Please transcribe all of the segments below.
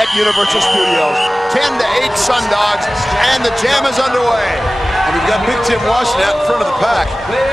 at Universal Studios. 10 to 8 Sundogs, and the jam is underway. And we've got Big Tim Washington out in front of the pack.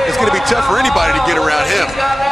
It's going to be tough for anybody to get around him.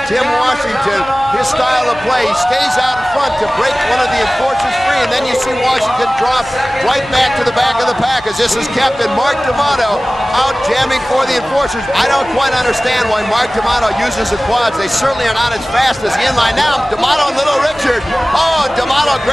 Tim Washington, his style of play, he stays out in front to break one of the enforcers free, and then you see Washington drop right back to the back of the pack as this is Captain Mark D'Amato out jamming for the enforcers. I don't quite understand why Mark D'Amato uses the quads. They certainly are not as fast as the inline. Now, D'Amato and Little Richard.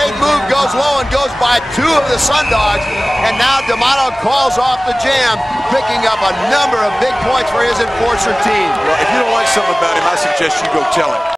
Great move, goes low and goes by two of the Sun Dogs. And now D'Amato calls off the jam, picking up a number of big points for his enforcer team. Well, if you don't like something about him, I suggest you go tell him.